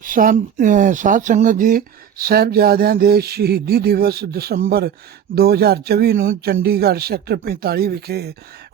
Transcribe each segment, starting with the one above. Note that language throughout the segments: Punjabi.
ਸਾਧ ਸੰਗਤ ਜੀ, ਸਾਹਿਬਜ਼ਾਦਿਆਂ ਦੇ ਸ਼ਹੀਦੀ ਦਿਵਸ ਦਸੰਬਰ 2024 ਨੂੰ ਚੰਡੀਗੜ੍ਹ ਸੈਕਟਰ 45 ਵਿਖੇ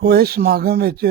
ਹੋਏ ਸਮਾਗਮ ਵਿੱਚ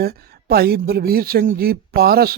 ਭਾਈ ਬਲਬੀਰ ਸਿੰਘ ਜੀ ਪਾਰਸ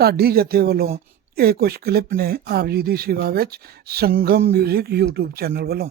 ਢਾਡੀ ਜਥੇ ਵੱਲੋਂ ਇਹ ਕੁਝ ਕਲਿੱਪ ਨੇ ਆਪ ਜੀ ਦੀ ਸੇਵਾ ਵਿੱਚ ਸੰਗਮ 뮤직 YouTube ਚੈਨਲ ਵੱਲੋਂ।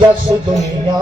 ਜਸ ਦੁਨੀਆ,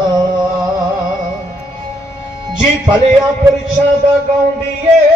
ਜੀ ਭਲਿਆ ਪੁਰਸ਼ਾਂ ਦਾ ਗਾਉਂਦੀ ਏ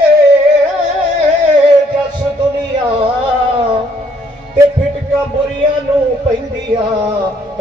ਤੇ ਬੁਰੀਆਂ ਨੂੰ ਪੈਂਦੀਆਂ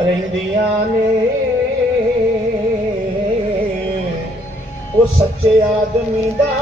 ਰਹਿੰਦੀਆਂ ਨੇ। ਉਹ ਸੱਚੇ ਆਦਮੀ ਦਾ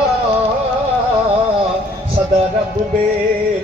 ਸਦਾ ਰੱਬ ਬੇਲੀ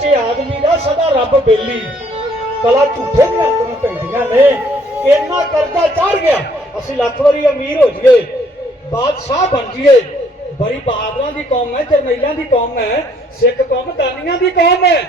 ਸੱਚੇ ਆਦਮੀ ਦਾ ਸਦਾ ਰੱਬ ਬੇਲੀ। ਕਲਾ ਝੂਠੇ ਦੀਆਂ ਪੈਂਦੀਆਂ ਨੇ ਇੰਨਾ ਕਰਜ਼ਾ ਚੜ ਗਿਆ। ਅਸੀਂ ਲੱਖ ਵਾਰੀ ਅਮੀਰ ਹੋ ਜਾਈਏ, ਬਾਦਸ਼ਾਹ ਬਣ ਜਾਈਏ। ਬੜੀ ਬਹਾਦਰਾਂ ਦੀ ਕੌਮ ਹੈ, ਜਰਨੈਲਾਂ ਦੀ ਕੌਮ ਹੈ, ਸਿੱਖ ਕੌਮ, ਦਾਨੀਆਂ ਦੀ ਕੌਮ ਹੈ।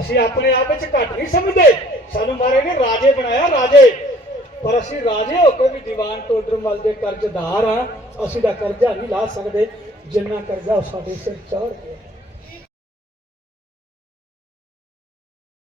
ਅਸੀਂ ਆਪਣੇ ਆਪ ਵਿੱਚ ਘੱਟ ਨਹੀਂ ਸਮਝਦੇ। ਸਾਨੂੰ ਮਾਰੇ ਨੇ ਰਾਜੇ ਬਣਾਇਆ, ਰਾਜੇ। ਪਰ ਅਸੀਂ ਰਾਜੇ ਹੋ ਕੇ ਵੀ ਦੀਵਾਨ ਟੋਡਰਮਲ ਦੇ ਕਰਜ਼ਦਾਰ ਆ ਅਸੀਂ ਦਾ ਕਰਜ਼ਾ ਨਹੀਂ ਲਾ ਸਕਦੇ, ਜਿੰਨਾ ਕਰਜ਼ਾ ਸਾਡੇ ਸਿਰ ਚੜ ਗਿਆ।